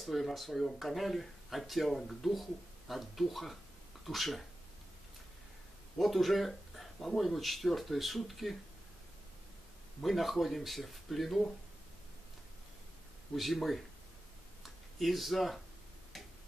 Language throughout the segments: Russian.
Приветствую на своем канале «От тела к духу, от духа к душе». Вот уже, по-моему, четвертые сутки мы находимся в плену у зимы из-за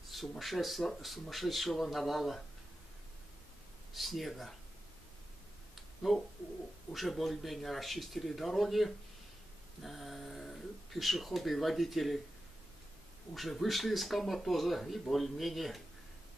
сумасшедшего, навала снега. Ну, уже более-менее расчистили дороги, э, пешеходы и водители уже вышли из коматоза и более-менее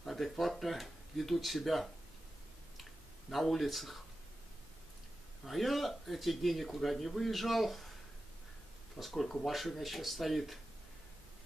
адекватно ведут себя на улицах. А я эти дни никуда не выезжал, поскольку машина сейчас стоит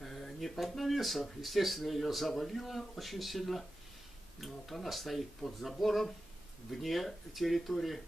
э, не под навесом, естественно, ее завалило очень сильно. Вот, она стоит под забором, вне территории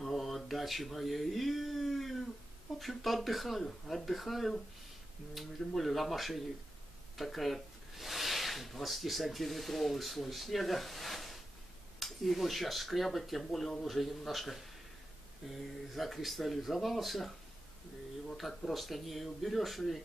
вот, дачи моей. И, в общем-то, отдыхаю. Отдыхаю тем более на машине такая 20-сантиметровый слой снега. И его сейчас скрябать, тем более он уже немножко э, закристаллизовался. Его так просто не уберешь. И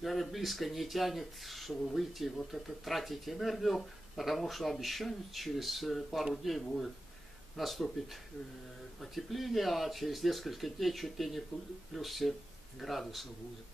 даже близко не тянет, чтобы выйти, вот это тратить энергию, потому что обещают, через э, пару дней будет наступит э, потепление, а через несколько дней чуть ли не плюс 7 градусов будет.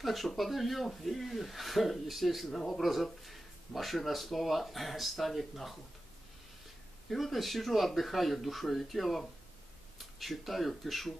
Так что подольем и естественным образом машина снова станет на ход. И вот я сижу, отдыхаю душой и телом, читаю, пишу,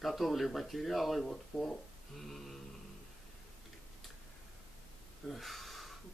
готовлю материалы вот по,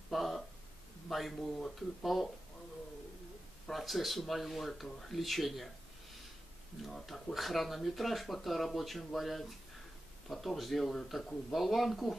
по моему вот, по процессу моего этого лечения. Вот такой хронометраж пока рабочем варианте. Потом сделаю такую болванку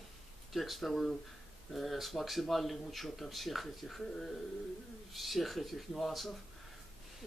текстовую э, с максимальным учетом всех этих, э, всех этих нюансов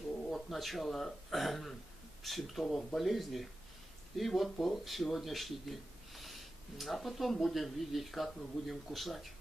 от начала э, симптомов болезни и вот по сегодняшний день. А потом будем видеть, как мы будем кусать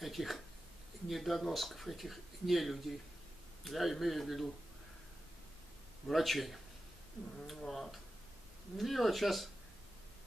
этих недоносков, этих нелюдей. Я имею в виду врачей. Вот. И вот сейчас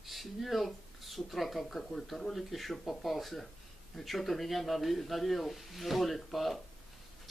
сидел, с утра там какой-то ролик еще попался. Что-то меня навеял ролик по,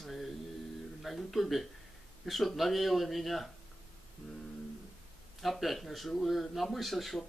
э, на ютубе. И что-то навеяло меня опять на, живую, на мысль, что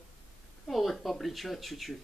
ну, вот побричать чуть-чуть.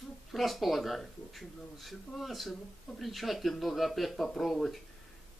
Ну, располагает, в общем, да, вот ситуация. Ну, побричать немного, опять попробовать,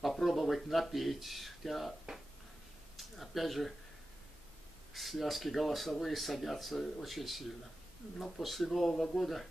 попробовать напеть. Хотя, опять же, связки голосовые садятся очень сильно. Но после Нового года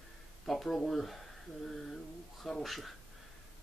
попробую э, у хороших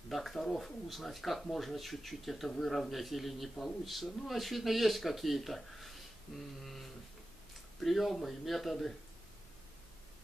докторов узнать, как можно чуть-чуть это выровнять или не получится. Ну, очевидно, есть какие-то приемы и методы,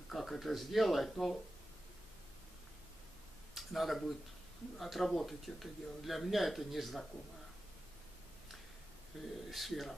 как это сделать, но надо будет отработать это дело. Для меня это незнакомая э, сфера.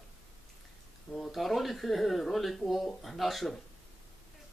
Вот. А ролик, э, ролик о нашем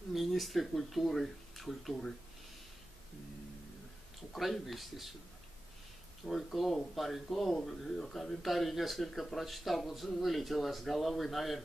министре культуры, культуры Украины, естественно. Ой, Клоу, парень Клоу, комментарий несколько прочитал, вот вылетела с головы, наверное,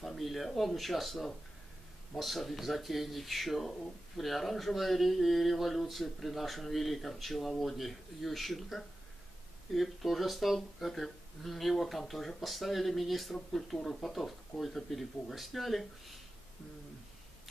фамилия. Он участвовал, массовик затейник еще при оранжевой революции, при нашем великом пчеловоде Ющенко. И тоже стал это, его там тоже поставили министром культуры, потом какой-то перепуга сняли.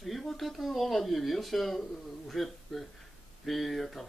И вот это он объявился э, уже при этом,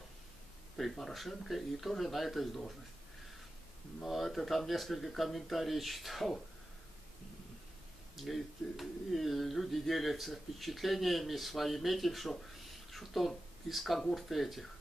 при Порошенко, и тоже на этой должности. Но это там несколько комментариев читал, и, и люди делятся впечатлениями своим этим, что что-то он из когорты этих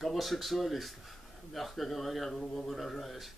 гомосексуалистов, мягко говоря, грубо выражаясь.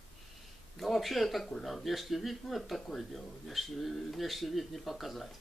Но вообще я такой, да, внешний вид, ну это такое дело, внешний, внешний вид не показатель.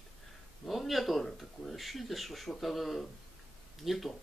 Но мне тоже такое ощущение, что что-то не то.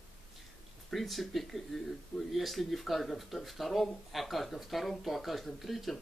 В принципе, э, если не в каждом втором, а каждом втором, то о каждом третьем,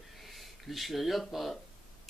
лично я по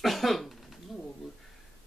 ну,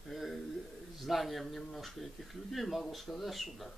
э, знаниям немножко этих людей могу сказать, что да,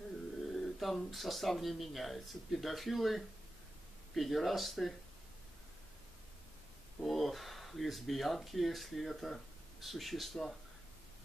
Э, там состав не меняется. Педофилы, педерасты, о, лесбиянки, если это существа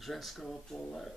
женского пола,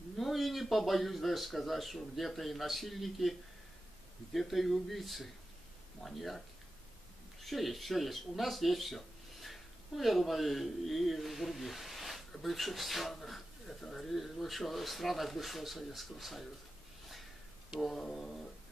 Ну и не побоюсь даже сказать, что где-то и насильники, где-то и убийцы, маньяки. Все есть, все есть. У нас есть все. Ну, я думаю, и в других бывших странах, это, бывшего, странах бывшего Советского Союза.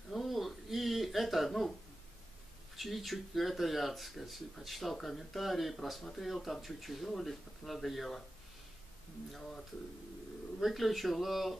Ну, и это, ну, чуть-чуть, это я, так сказать, почитал комментарии, просмотрел там чуть-чуть ролик, надоело. Вот. Выключил,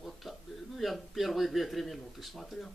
вот, ну, я первые две-три минуты смотрел.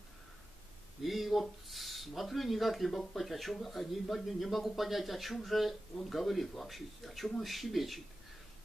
И вот смотрю, никак не могу понять, о чем, не, не могу понять, о чем же он говорит вообще, о чем он щебечет.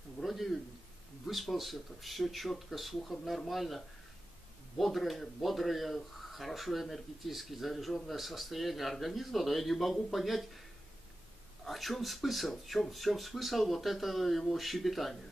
Вроде выспался, так все четко, слухом нормально, бодрое, бодрое, хорошо энергетически заряженное состояние организма, но я не могу понять, о чем смысл, в чем, в чем смысл вот этого его щебетания.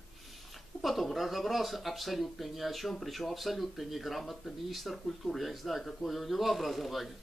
Ну, потом разобрался абсолютно ни о чем, причем абсолютно неграмотно министр культуры, я не знаю, какое у него образование.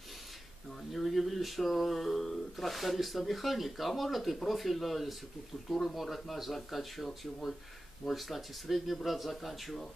Не удивлюсь, что тракториста-механика, а может и профильно, институт культуры, может, нас заканчивал, мой, мой, кстати, средний брат заканчивал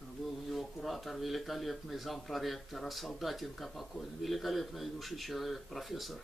был у него куратор, великолепный зампроректора, Солдатенко покойный, великолепный души человек, профессор.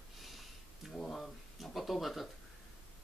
А потом этот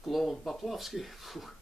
клоун Поплавский фух,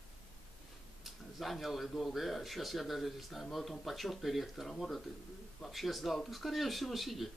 занял и долго. Я, сейчас я даже не знаю, может он почетный ректор, а может и вообще сдал. Ну, скорее всего, сидит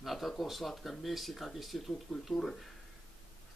на таком сладком месте, как Институт культуры.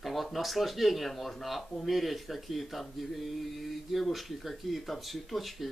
Там вот наслаждение можно умереть, какие там девушки, какие там цветочки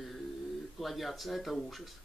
плодятся, это ужас.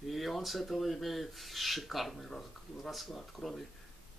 И он с этого имеет шикарный расклад, кроме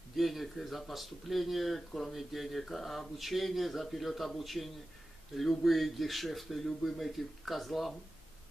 денег за поступление, кроме денег обучения, за период обучения, любые гешефты, любым этим козлам,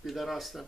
пидорастам,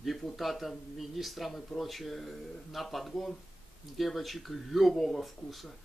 депутатам, министрам и прочее на подгон девочек любого вкуса –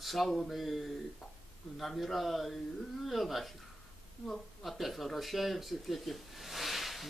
сауны, номера, и, нахер. Ну, опять возвращаемся к этим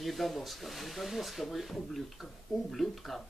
недоноскам, недоноскам и ублюдкам, ублюдкам.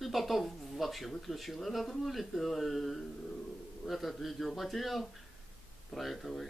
И потом вообще выключил этот ролик, э, этот видеоматериал про этого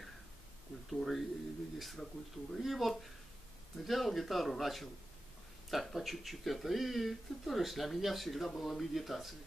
культуры и министра культуры. И вот взял гитару, начал так по чуть-чуть это. И это тоже для меня всегда была медитацией.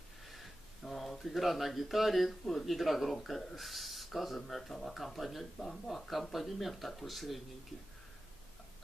Вот, игра на гитаре, ну, игра громко сказанная, там аккомпанемент, аккомпанемент такой средненький.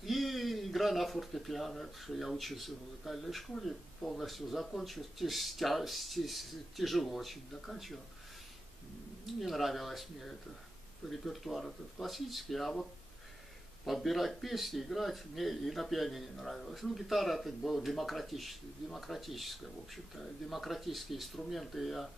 И игра на фортепиано, что я учился в музыкальной школе, полностью закончил, тяжело очень доканчивал. Не нравилось мне это репертуар этот классический, а вот подбирать песни, играть, мне и на пианино нравилось. Ну, гитара это было демократическое, демократическое, в общем-то, демократические инструменты. Я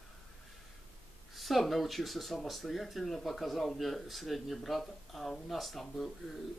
сам научился самостоятельно, показал мне средний брат, а у нас там был э,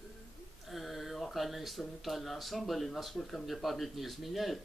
э, вокально-инструментальный ансамбль, и насколько мне память не изменяет,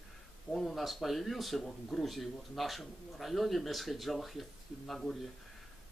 он у нас появился вот в Грузии, вот в нашем районе, Месхеджавахет, Нагорье,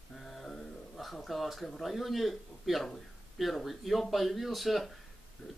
э, Ахалкаларском районе, первый первый. И он появился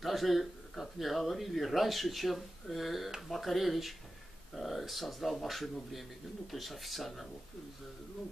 даже, как мне говорили, раньше, чем э, Макаревич э, создал машину времени. Ну, то есть официально вот, ну,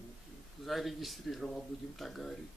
зарегистрировал, будем так говорить.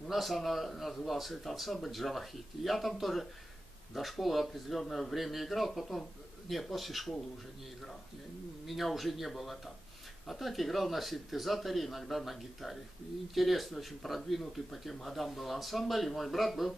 У нас она назывался это ансамбль Джавахити. Я там тоже до школы определенное время играл, потом, не, после школы уже не играл. Меня уже не было там. А так играл на синтезаторе, иногда на гитаре. Интересный, очень продвинутый по тем годам был ансамбль, и мой брат был,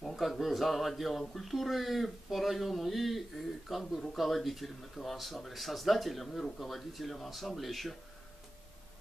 он как бы за отделом культуры по району и, и как бы руководителем этого ансамбля, создателем и руководителем ансамбля еще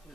э,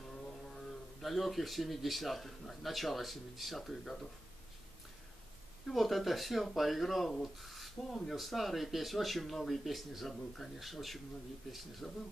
далеких 70-х, начало 70-х годов. И вот это все, поиграл, вот вспомнил старые песни, очень многие песни забыл, конечно, очень многие песни забыл.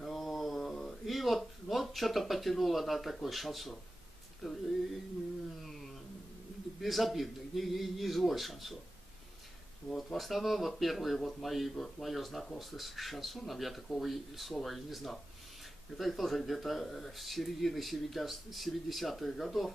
И вот, вот что-то потянуло на такой шансон. Безобидный, не, не, не злой шансон. Вот, в основном вот первые вот мои, вот мое знакомство с шансоном, я такого и, слова и не знал. Это тоже где-то э, в середине 70-х годов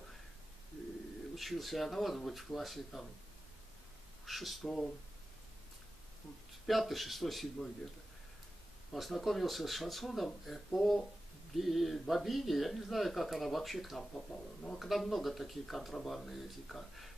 учился я, ну, может быть, в классе там шестом, пятый, шестой, седьмой где-то познакомился с шансоном э, по бобине, я не знаю, как она вообще к нам попала. Но когда много такие контрабандные эти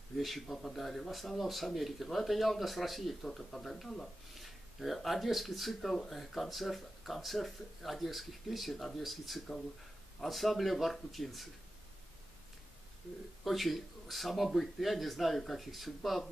вещи попадали, в основном с Америки. Но это явно с России кто-то подогнал. Э, одесский цикл, э, концерт, концерт одесских песен, одесский цикл ансамбля «Воркутинцы». Очень самобытный, я не знаю, как их судьба,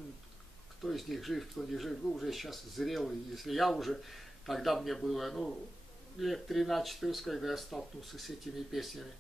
кто из них жив, кто не жив, ну, уже сейчас зрелый, если я уже, тогда мне было, ну, лет 13-14, когда я столкнулся с этими песнями,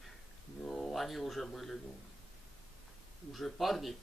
ну, они уже были, ну, уже парни,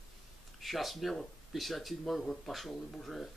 сейчас мне вот 57-й год пошел, им уже,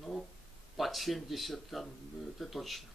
ну, под 70, там, это точно.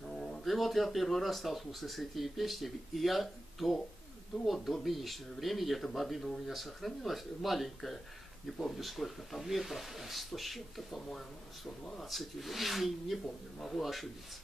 Вот. И вот я первый раз столкнулся с этими песнями, и я до, ну вот до нынешнего времени, эта бобина у меня сохранилась, маленькая, не помню сколько там метров, 100 с чем-то, по-моему, 120, или, не, не помню, могу ошибиться.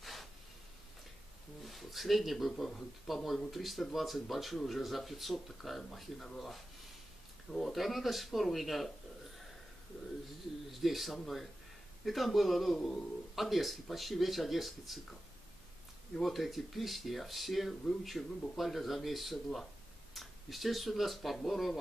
Вот. Средний был, по-моему, 320, большой уже за 500 такая махина была. Вот, и она до сих пор у меня э, здесь со мной и там было, ну, одесский, почти весь одесский цикл. И вот эти песни я все выучил, ну, буквально за месяца два. Естественно, с подбором,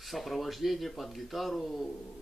сопровождение под гитару,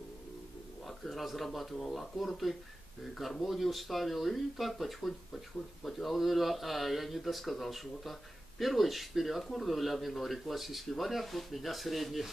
разрабатывал аккорды, гармонию ставил, и так потихоньку, потихоньку, потихоньку. Я говорю, а, я не досказал, что вот а, первые четыре аккорда в ля миноре, классический вариант, вот меня средний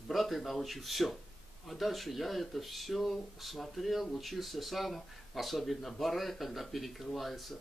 брат и научил. Все, а дальше я это все смотрел, учился сам, особенно баре, когда перекрывается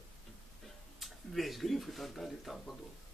весь гриф и так далее и тому подобное.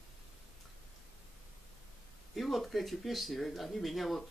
И вот эти песни, они меня вот,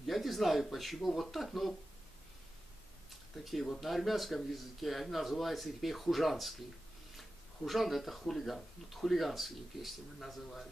я не знаю почему вот так, но такие вот на армянском языке, они называются теперь хужанские. Хужан это хулиган, вот хулиганские песни мы называли.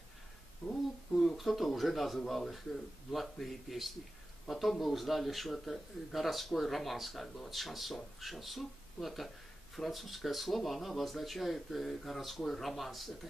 Ну, кто-то уже называл их э, блатные песни. Потом мы узнали, что это городской романс, как бы вот шансон. Шансон, это французское слово, оно обозначает э, городской романс. Это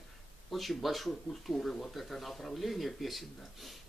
очень большой культуры вот это направление песен, да.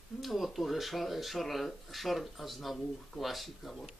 Ну вот тоже Шар, Шар, Шарль Азнавур, классика, вот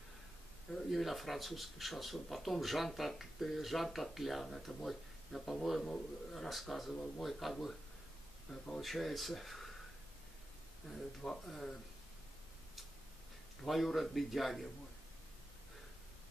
э, именно французский шансон. Потом Жан, Тат, э, Жан Татлян, это мой, я, по-моему, рассказывал, мой, как бы, получается, два, двоюродный дядя мой.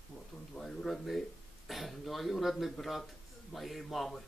Вот он двоюродный, двоюродный брат моей мамы.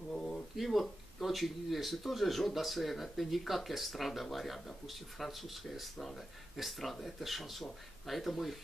Вот. И вот очень интересно, тоже Жо Дассен, это не как эстрада вариант, допустим, французская эстрада, эстрада, это шансон. Поэтому их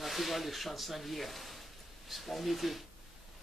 называли шансонье, исполнитель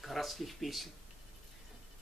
городских песен.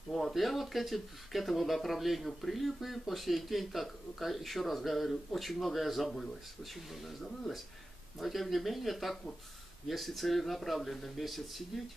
Вот. Я вот к, этим, к этому направлению прилип, и по сей день, так, еще раз говорю, очень многое забылось, очень многое забылось. Но тем не менее, так вот, если целенаправленно месяц сидеть,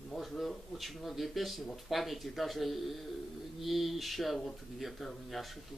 можно очень многие песни, вот в памяти, даже э, не ища вот где-то у меня что-то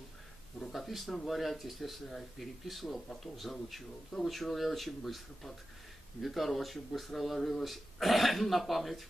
в рукописном варианте, естественно, я их переписывал, потом заучивал. Заучивал я очень быстро, под гитару очень быстро ложилось на память.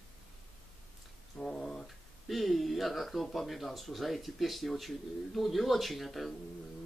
Вот. И я как-то упоминал, что за эти песни очень, ну не очень, это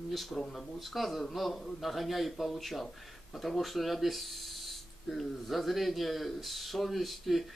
нескромно будет сказано, но нагоняй и получал. Потому что я без э, зазрения совести,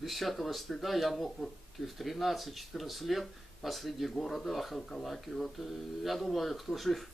без всякого стыда, я мог вот в 13-14 лет посреди города Ахалкалаки, вот э, я думаю, кто жив,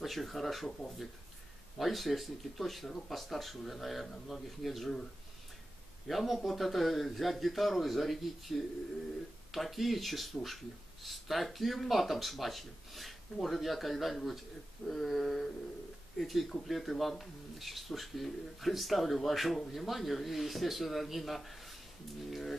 очень хорошо помнит. Мои сверстники точно, ну постарше уже, наверное, многих нет живых. Я мог вот это взять гитару и зарядить э, такие частушки, с таким матом смачным. Может, я когда-нибудь э, эти куплеты вам, частушки, представлю вашему вниманию. И, естественно, не на э,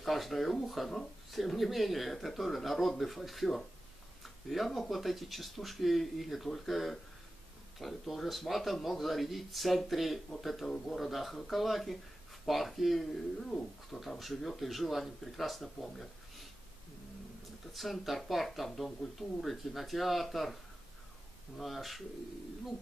каждое ухо, но, тем не менее, это тоже народный фольклор. Я мог вот эти частушки и не только тоже с матом мог зарядить в центре вот этого города Ахалкалаки, в парке, ну, кто там живет и жил, они прекрасно помнят это центр, парк, там Дом культуры, кинотеатр наш, ну,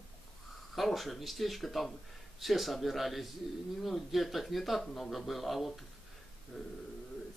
хорошее местечко, там все собирались, ну, деток не так много было, а вот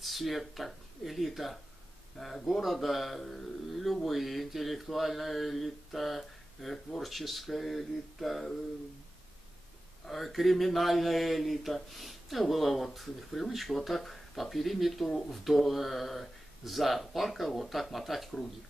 цвет, так, элита э, города, любые, интеллектуальная элита, э, творческая элита, э, криминальная элита. Ну, была вот у них привычка вот так по периметру вдоль, за парка вот так мотать круги.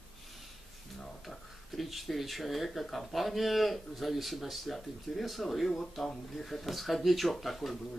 Ну, вот так. 3-4 человека, компания, в зависимости от интересов, и вот там у них это сходничок такой был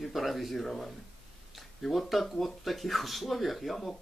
импровизированный. И вот так вот в таких условиях я мог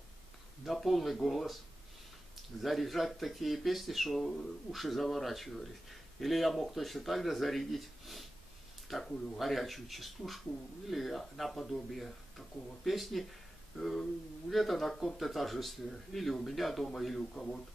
на полный голос заряжать такие песни, что уши заворачивались. Или я мог точно так же зарядить такую горячую частушку или наподобие такого песни э, где-то на каком-то торжестве, или у меня дома, или у кого-то.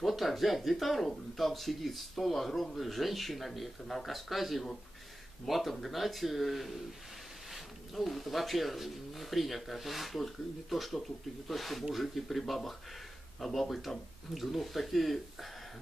Вот так взять гитару, там сидит стол огромный с женщинами, это на Кавказе, вот матом гнать, ну, это вообще не принято, это не, только, не то, что тут, не то, что мужики при бабах, а бабы там гнут такие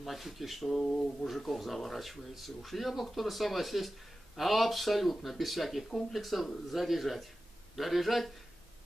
матюки, что у мужиков заворачивается уши. Я мог то же самое сесть абсолютно без всяких комплексов заряжать. Заряжать,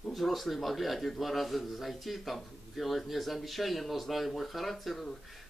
ну, взрослые могли один-два раза зайти, там, делать мне замечания, но зная мой характер,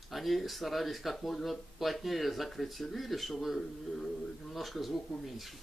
они старались как можно плотнее закрыть все двери, чтобы э, немножко звук уменьшить.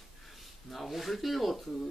А мужики вот, э,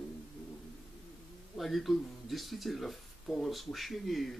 они тут действительно в полном смущении,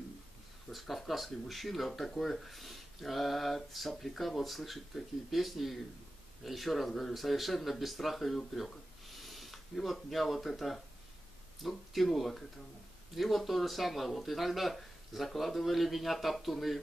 кавказский мужчина, вот такое э, сопляка вот слышать такие песни, я еще раз говорю, совершенно без страха и упрека. И вот меня вот это, ну, тянуло к этому. И вот то же самое, вот иногда закладывали меня топтуны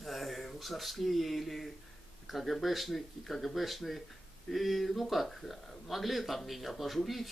э, усовские или КГБшные, КГБшные, и, ну как, могли там меня пожурить,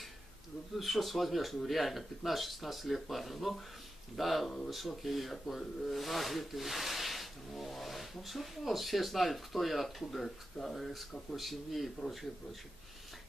ну, что с возьмешь, ну реально, 15-16 лет парня, но да, высокий такой, э, развитый, вот. Ну, все равно все знают, кто я, откуда, кто, из какой семьи и прочее, прочее.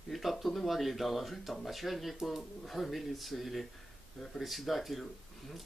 И топтуны могли доложить там начальнику милиции или э, председателю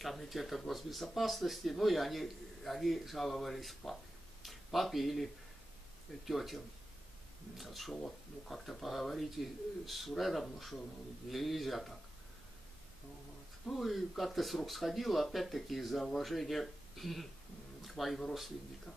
комитета госбезопасности, ну и они, они жаловались папе. Папе или тетям что вот, ну, как-то поговорите с Сурером, ну, что ну, нельзя так. Вот. Ну, и как-то с рук сходило, опять-таки, из-за уважения к моим родственникам.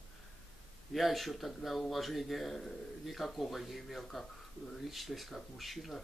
Я еще тогда уважения никакого не имел, как личность, как мужчина.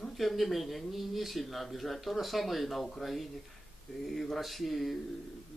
Ну, тем не менее, не, не сильно обижать. То же самое и на Украине, и в России.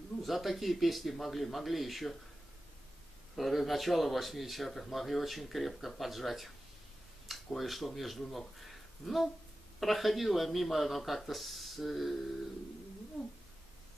Ну, за такие песни могли, могли еще начала 80-х могли очень крепко поджать кое-что между ног. Ну, проходило мимо, но как-то э, ну,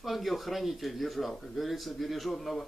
ангел-хранитель держал, как говорится, береженного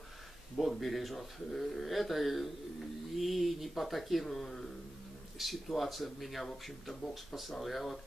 Бог бережет. Э, это и не по таким э, ситуациям меня, в общем-то, Бог спасал. Я вот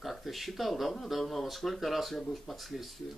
как-то считал давно-давно, сколько раз я был в подследствии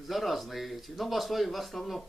за разные эти. Но в основном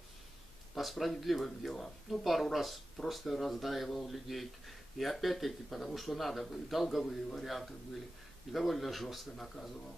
по справедливым делам. Ну, пару раз просто раздаивал людей. И опять-таки, потому что надо долговые варианты были, и довольно жестко наказывал.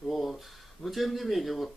Вот. Но тем не менее, вот,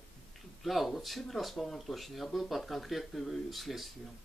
да, вот семь раз, по-моему, точно, я был под конкретным следствием.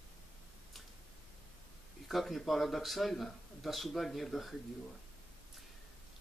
И как ни парадоксально, до суда не доходило.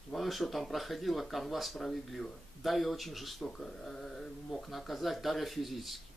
Потому что там проходила канва справедливо. Да, я очень жестоко э, мог наказать, даже физически.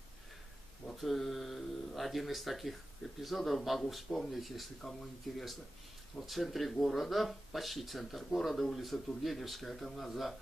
Вот э, один из таких эпизодов могу вспомнить, если кому интересно. Вот в центре города, почти центр города, улица Тургеневская, это у нас за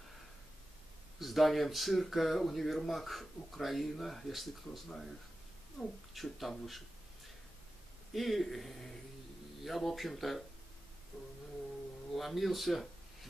зданием цирка универмаг Украина, если кто знает. Ну, чуть там выше. И я, в общем-то, ломился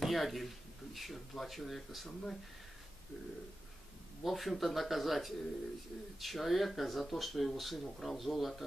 не один, еще два человека со мной, э, в общем-то, наказать э, человека за то, что его сын украл золото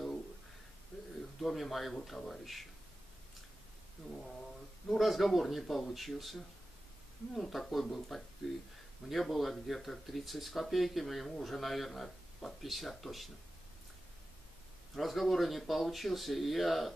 э, в доме моего товарища. Вот. Ну, разговор не получился. Ну, такой был, мне было где-то 30 с копейками, ему уже, наверное, под 50 точно. Разговора не получился, и я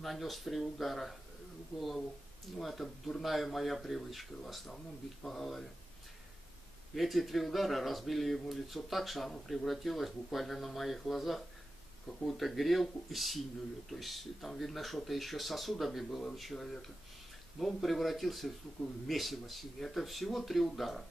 нанес три удара в голову. Ну, это дурная моя привычка в основном, бить по голове. Эти три удара разбили ему лицо так, что оно превратилось буквально на моих глазах в какую-то грелку и синюю. То есть там видно что-то еще сосудами было у человека. Но он превратился в такое месиво синее. Это всего три удара.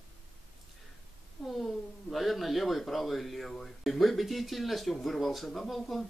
Ну, наверное, левой, правой, левой. И мы бдительность, он вырвался на балкон.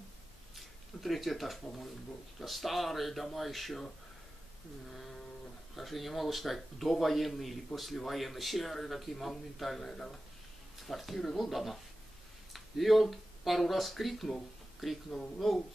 ну, третий этаж, по-моему, был. Старые дома еще, даже не могу сказать, довоенные или послевоенные, серые такие монументальные дома. Квартиры, ну, дома. И он пару раз крикнул, крикнул, ну,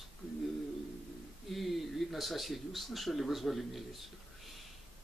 и, видно, соседи услышали, вызвали милицию.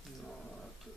Вот.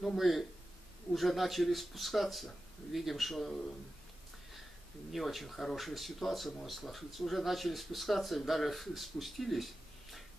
Ну, мы уже начали спускаться, видим, что не очень хорошая ситуация может сложиться. Уже начали спускаться, даже спустились,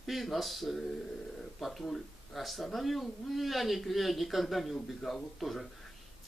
и нас э, патруль остановил. Ну, я, не, я никогда не убегал. Вот тоже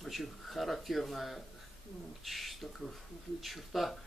очень характерная ну, такая черта.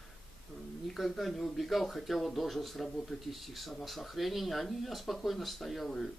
Никогда не убегал, хотя вот должен сработать истих самосохранения. Они, я спокойно стоял и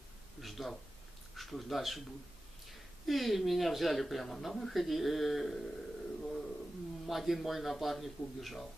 ждал, что дальше будет. И меня взяли прямо на выходе. Э, один мой напарник убежал.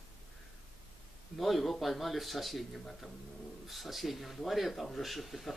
Но его поймали в соседнем этом, в соседнем дворе, там же что-то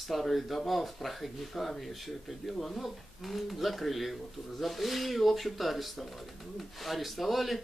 старые дома с проходниками и все это дело. Ну, закрыли его туда. И, в общем-то, арестовали. Ну, арестовали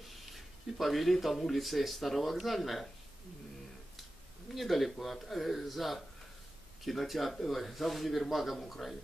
и повели там улица Старовокзальная, недалеко от, э, за кинотеатр, э, за универмагом Украины.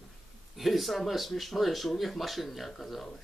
И самое смешное, что у них машин не оказалось.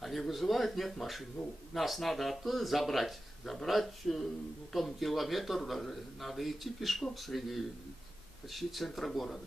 Они вызывают, нет машин. Ну, нас надо оттуда забрать. Забрать, э, ну, там километр даже. Надо идти пешком среди почти центра города.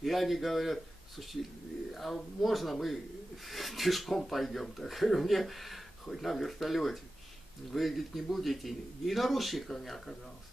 И они говорят, слушайте, а можно мы пешком пойдем? Так, мне хоть на вертолете. Вы, говорит, не будете, и наручников не оказалось.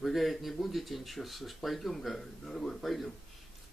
Вы, говорит, не будете ничего, слушай, пойдем, говорит, дорогой, пойдем.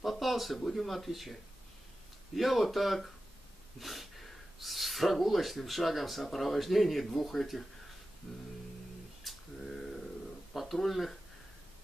Попался, будем отвечать. Я вот так с прогулочным шагом в сопровождении двух этих э, патрульных.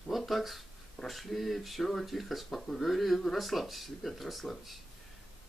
Вот так прошли, все тихо, спокойно. Говорю, расслабьтесь, ребята, расслабьтесь.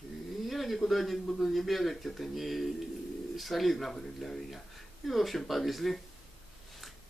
Я никуда не буду не бегать, это не солидно будет для меня. И, в общем, повезли.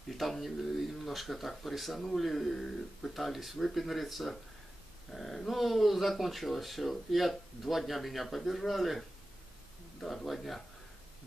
И там немножко так прессанули, пытались выпендриться. Э, ну, закончилось все. Я два дня меня подержали, да, два дня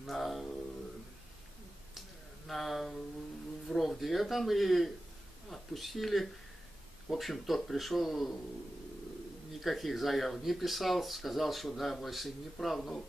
на, на, в Ровде там и отпустили. В общем, тот пришел, никаких заяв не писал, сказал, что да, мой сын не прав, ну,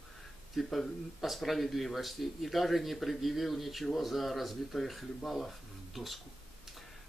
типа по справедливости, и даже не предъявил ничего за разбитое хлебало в доску.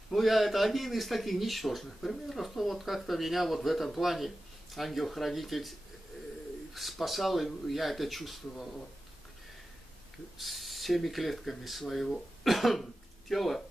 Ну, я это один из таких ничтожных примеров, что вот как-то меня вот в этом плане ангел-хранитель спасал, и я это чувствовал вот, всеми клетками своего тела.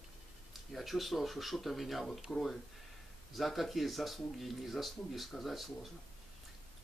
Я чувствовал, что что-то меня вот кроет. За какие заслуги и не заслуги сказать сложно.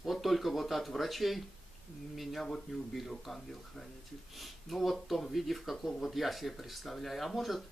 Вот только вот от врачей меня вот не уберег ангел-хранитель. Ну вот в том виде, в каком вот я себе представляю. А может,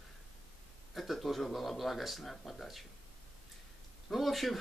это тоже была благостная подача. Ну, в общем,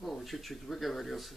ну, чуть-чуть выговорился.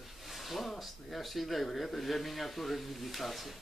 Классно. Я всегда говорю, это для меня тоже медитация.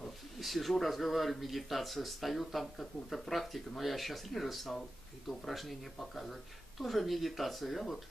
Вот. Сижу, разговариваю, медитация, стою там какую-то практику, но я сейчас реже стал это упражнения показывать. Тоже медитация. Я вот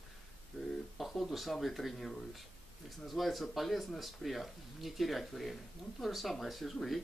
э, по ходу сам и тренируюсь. То есть называется полезность приятно, не терять время. Ну, то же самое, сижу и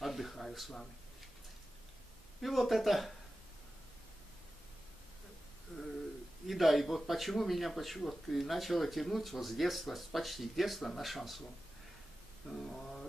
отдыхаю с вами. И вот это э, и да, и вот почему меня почему вот начало тянуть вот с детства, почти с детства на шансон.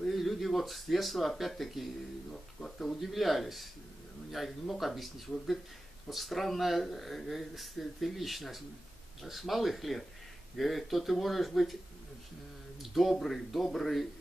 И люди вот с детства опять-таки вот, как-то удивлялись. Я не мог объяснить. Вот, говорит, вот странная э, ты личность с малых лет. Говорит, то ты можешь быть добрый, добрый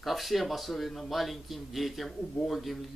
ко всем, особенно маленьким детям, убогим,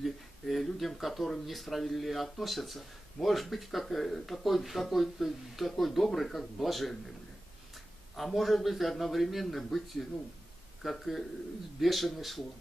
э, людям, к которым несправедливо относятся – может быть как, э, такой, такой, такой добрый, как блаженный. А может быть одновременно быть, ну, как э, бешеный слон.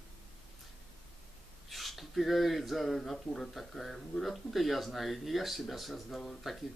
Что ты, говорит, за натура такая? Ну, говорю, откуда я знаю? Не я себя создал таким.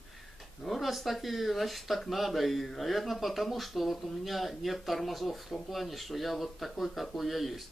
Ну, раз так и, значит, так надо. И, наверное, потому что вот у меня нет тормозов в том плане, что я вот такой, какой я есть.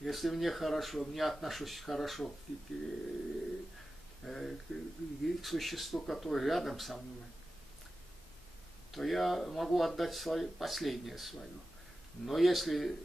Если мне хорошо, мне отношусь хорошо к, Э, к существу, которое рядом со мной, то я могу отдать свое, последнее свое. Но если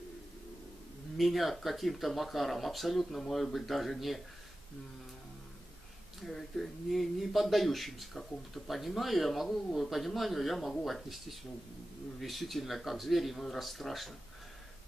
меня каким-то макаром, абсолютно, может быть, даже не не, не поддающимся какому-то пониманию, я могу, пониманию я могу отнестись ну, действительно как зверь, иной раз страшно,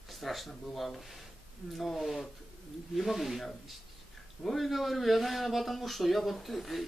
страшно бывало. Но не могу я объяснить. Ну и говорю, я, наверное, потому что я вот, э,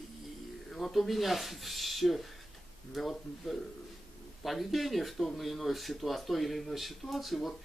вот у меня все, вот, э, поведение в той или иной ситуации, той или иной ситуации, вот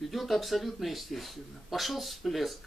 идет абсолютно естественно. Пошел всплеск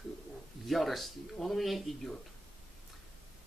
ярости, он у меня идет.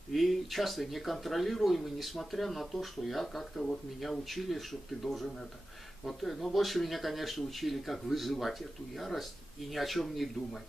И часто неконтролируемый, несмотря на то, что я как-то вот меня учили, что ты должен это. Вот, э, но больше меня, конечно, учили, как вызывать эту ярость и ни о чем не думать.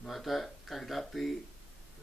Но это когда ты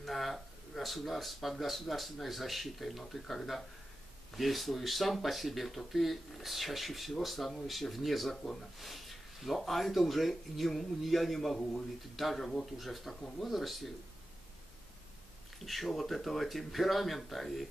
на государств, под государственной защитой, но ты когда действуешь сам по себе, то ты чаще всего становишься вне закона. Но а это уже не, я не могу увидеть. Даже вот уже в таком возрасте еще вот этого темперамента и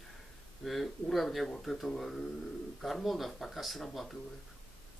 э, уровня вот этого э, гормонов пока срабатывает.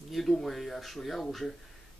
Не думаю я, что я уже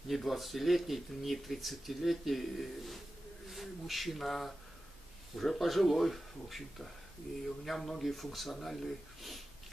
не 20-летний, не 30-летний э, мужчина, а уже пожилой, в общем-то. И у меня многие функциональные,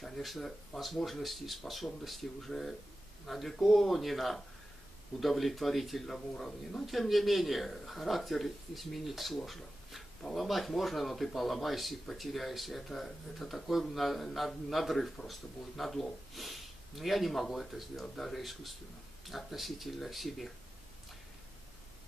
конечно, возможности и способности уже далеко не на удовлетворительном уровне. Но, тем не менее, характер изменить сложно. Поломать можно, но ты поломайся и потеряешься. Это, это такой на, на, надрыв просто будет, надлом. Но я не могу это сделать, даже искусственно, относительно себе.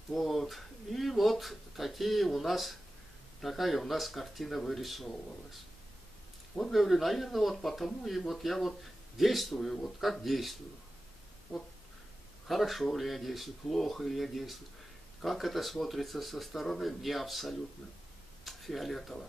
Вот. И вот такие у нас, такая у нас картина вырисовывалась. Вот говорю, наверное, вот потому и вот я вот действую, вот как действую. Хорошо ли я действую, плохо ли я действую. Как это смотрится со стороны, мне абсолютно фиолетово.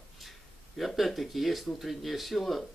И опять-таки есть внутренняя сила,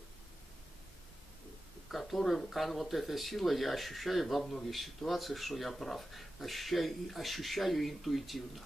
которую, вот эта сила я ощущаю во многих ситуациях, что я прав. Ощущаю, ощущаю интуитивно.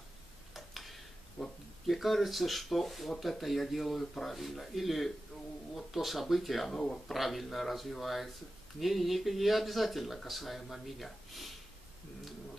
Вот мне кажется, что вот это я делаю правильно. Или вот то событие, оно вот правильно развивается. Не, не, не обязательно касаемо меня.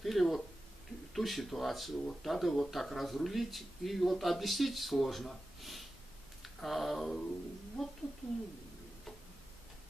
Вот, или вот ту ситуацию, вот надо вот так разрулить, и вот объяснить сложно. А вот тут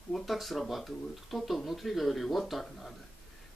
вот так срабатывают. Кто-то внутри говорит, вот так надо.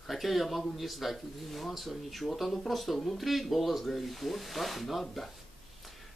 Хотя я могу не знать ни нюансов, ничего. Вот оно просто внутри голос говорит, вот так надо.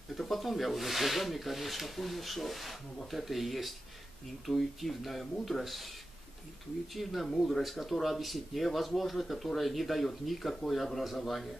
Это потом я уже с годами, конечно, понял, что ну, вот это и есть интуитивная мудрость, интуитивная мудрость, которая объяснить невозможно, которая не дает никакое образование,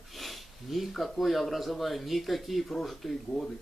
никакое образование, никакие прожитые годы,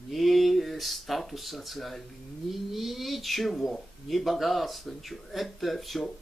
ни статус социальный, ни, ни ничего, ни богатство, ничего. Это все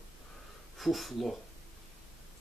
фуфло,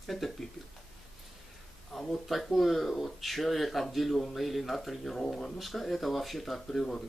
это пепел. А вот такой вот человек обделенный или натренирован, ну, это вообще-то от природы,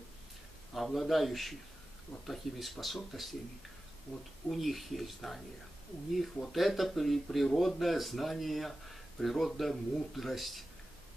обладающий вот такими способностями – вот у них есть знание. У них вот это природное знание, природная мудрость,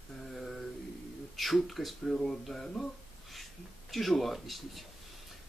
э, чуткость природная. Но тяжело объяснить.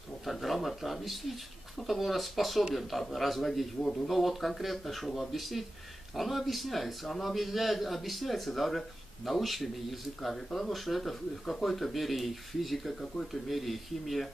Вот так грамотно объяснить. Кто-то может способен там, разводить воду. Но вот конкретно, чтобы объяснить, оно объясняется. Оно объясняется даже научными языками, потому что это в какой-то мере и физика, в какой-то мере и химия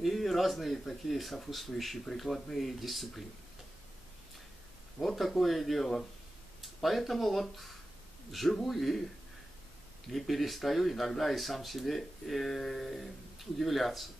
и разные такие сопутствующие прикладные дисциплины. Вот такое дело. Поэтому вот живу и не перестаю иногда и сам себе э, удивляться.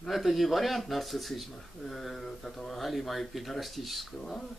Но это не вариант нарциссизма, э, этого галима и педорастического, а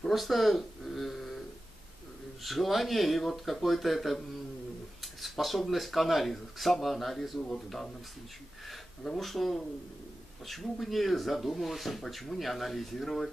просто э, желание и вот какое-то это способность к анализу, к самоанализу вот в данном случае. Потому что почему бы не задумываться, почему не анализировать,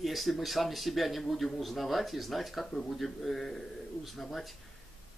если мы сами себя не будем узнавать и знать, как мы будем э, узнавать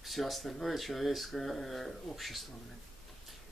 все остальное человеческое э, общество.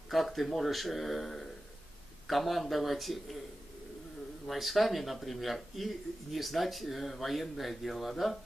Как ты можешь э, командовать э, войсками, например, и не знать э, военное дело, да?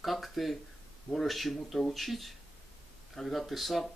Как ты можешь чему-то учить, когда ты сам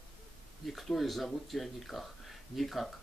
никто и зовут тебя никак. никак.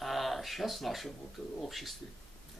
А сейчас в нашем вот обществе,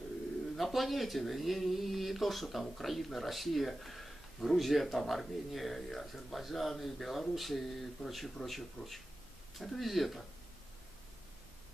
э, на планете, не, не, не то, что там Украина, Россия, Грузия, там Армения, и Азербайджан, и Белоруссия, и прочее, прочее, прочее. Это везде так.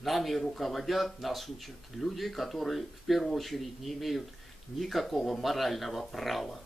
Нами руководят, нас учат люди, которые в первую очередь не имеют никакого морального права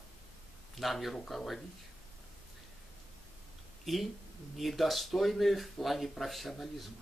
нами руководить. И недостойные в плане профессионализма.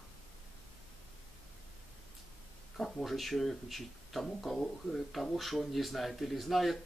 Как может человек учить тому, кого, того, что он не знает или знает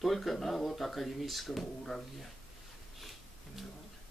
только на вот академическом уровне?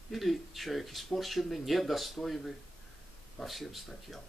Или человек испорченный, недостойный по всем статьям.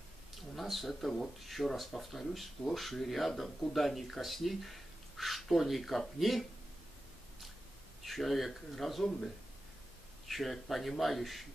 У нас это вот, еще раз повторюсь, сплошь и рядом. Куда ни косни, что ни копни, человек разумный, человек понимающий,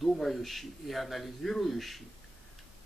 думающий и анализирующий,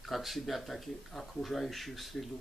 как себя, так и окружающую среду,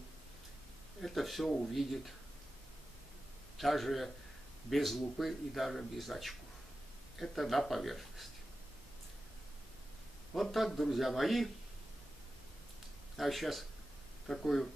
это все увидит даже без лупы и даже без очков. Это на поверхности. Вот так, друзья мои. А сейчас такую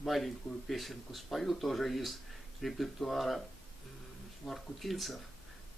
маленькую песенку спою, тоже из репертуара воркутинцев.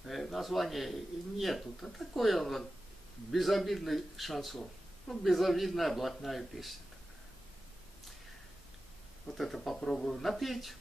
Э, названия нету, это такой вот безобидный шансон. Ну, безобидная блатная песня. Вот это попробую напеть.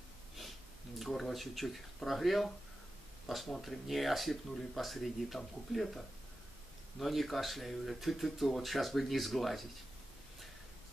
Горло чуть-чуть прогрел. Посмотрим, не осипнули посреди там куплета. Но не кашляю. Ты-ты-ты, вот сейчас бы не сглазить.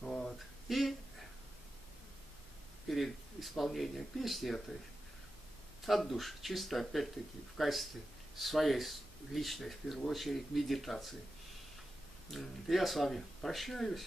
Вот. И перед исполнением песни этой от души, чисто опять-таки в качестве своей личной, в первую очередь, медитации. Я с вами прощаюсь.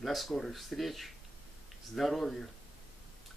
До скорых встреч. Здоровья,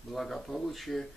благополучия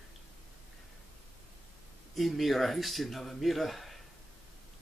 и мира, истинного мира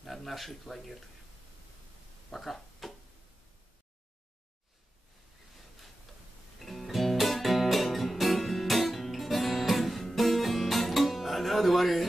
над нашей планетой. Пока. А на дворе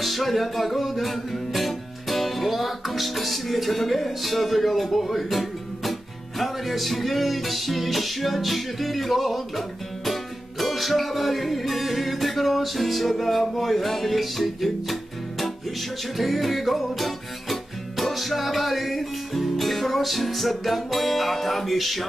хорошая погода, В окошко светит месяц голубой, А мне сидеть еще четыре года. Душа болит и просится домой, А мне сидеть еще четыре года. Душа болит и просится домой, А там еще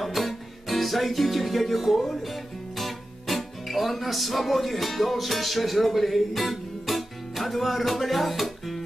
зайдите к дяде Коле, Он на свободе должен шесть рублей, На два рубля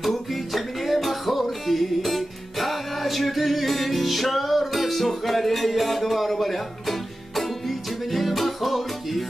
купите мне махорки, А на четыре черных сухарей, а два рубля купите мне махорки,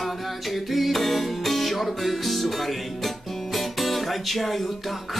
А на четыре черных сухарей. Кончаю так,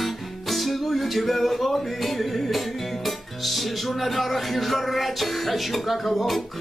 целую тебя в лобби, Сижу на нарах и жрать хочу, как волк.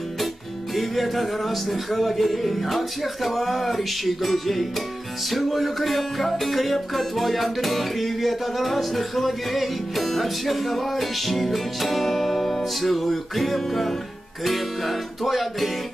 Привет от разных лагерей, от всех товарищей, друзей. Целую крепко, крепко твой Андрей. Привет от разных лагерей, от всех товарищей, друзей. Целую крепко, крепко твой Андрей.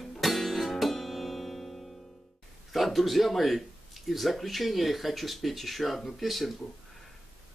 Так, друзья мои, и в заключение я хочу спеть еще одну песенку.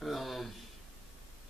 Эм,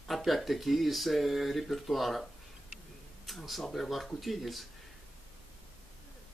опять-таки из э, репертуара ансамбля «Воркутинец».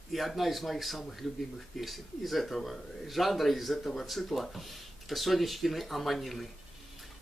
И одна из моих самых любимых песен из этого жанра, из этого цикла, это «Сонечкины Аманины».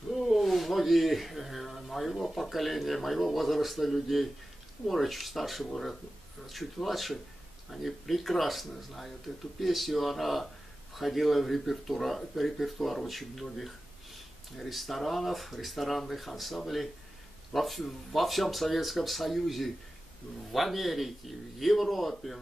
Ну, многие э, моего поколения, моего возраста людей, может, чуть старше, может, чуть младше, они прекрасно знают эту песню, она входила в репертуар, репертуар очень многих ресторанов, ресторанных ансамблей во, во всем Советском Союзе, в Америке, в Европе,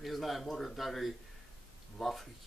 не знаю, может даже и в Африке.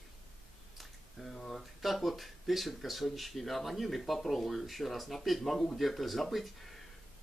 Вот. Так вот, песенка «Сонечки Гаманины», попробую еще раз напеть, могу где-то забыть,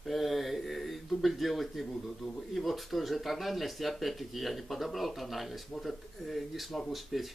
э, дубль делать не буду. Дубль. И вот в той же тональности, опять-таки я не подобрал тональность, может э, не смогу спеть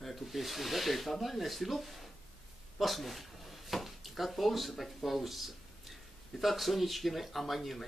эту песню в этой тональности, ну, Посмотрим. Как получится, так и получится. Итак, Сонечкины Аманины.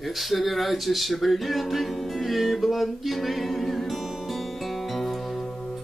Эх, собирайтесь, брюнеты и блондины,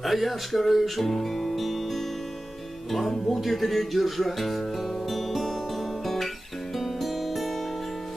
А Яшка рыжий вам будет не держать.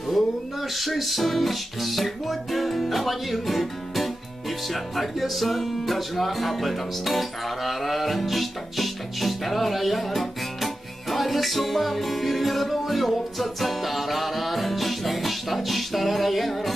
У нашей Сонечки сегодня Аманины вся Одесса должна об этом знать. Одессу маму перевернули овца-ца, тарарара, штач-тач-тарараяра.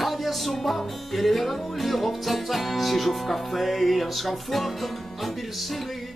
Одессу маму перевернули овца-ца, Сижу в кафе, ем с комфортом апельсины,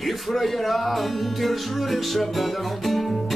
И фраера держу лишь ободом.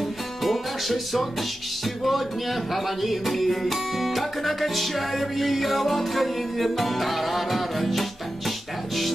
У нашей сонечки сегодня аманины, Так накачаем ее водкой и вином. Тарарара, штач-тач,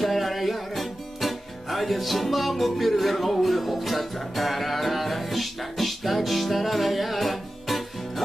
Одессу маму перевернули овца-ца, тарарара, штач-тач, тарараяра.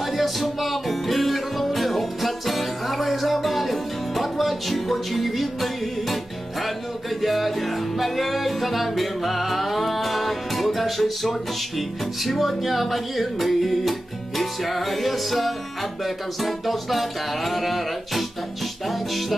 Одессу маму перевернули овца-ца, А мы завалим подвальчик очень видный. А ну-ка, дядя, налей-ка нам вина. У нашей Сонечки сегодня аманины, И вся леса об этом знать должна. Тарарара, чтач,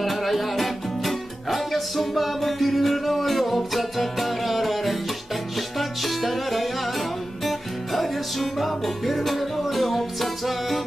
тач, тарараяра. Одессу маму перевернули овца-ца.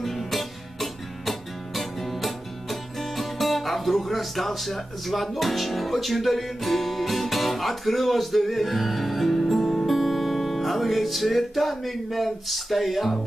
А вдруг раздался звоночек очень длинный, Открылась дверь, а в ней цветами мент стоял.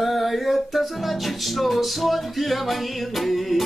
А это значит, что сладкие манины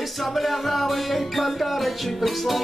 И сам Лягава ей подарочек прислал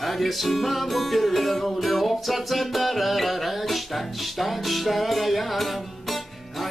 Одессу маму перевернули овца-ца Тарарара, чтач, тач, тарараяра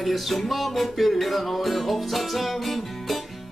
Одессу маму перевернули овца-ца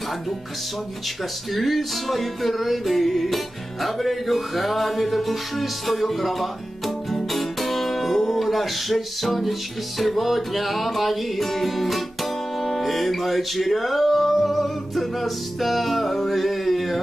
а ну-ка, Сонечка, стели свои перины, Обрей духами да пушистую кровать. Нашей Сонечки сегодня аманины, И мой черед настал ее.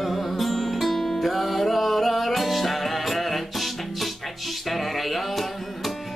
Тарарара, тарарара, чтач, тач, тарарая.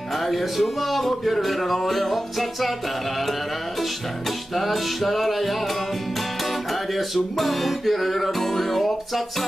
А лесу маму перевернули овца-ца, тарарара, чтач, тач, тарарая. А лесу маму перевернули овца-ца,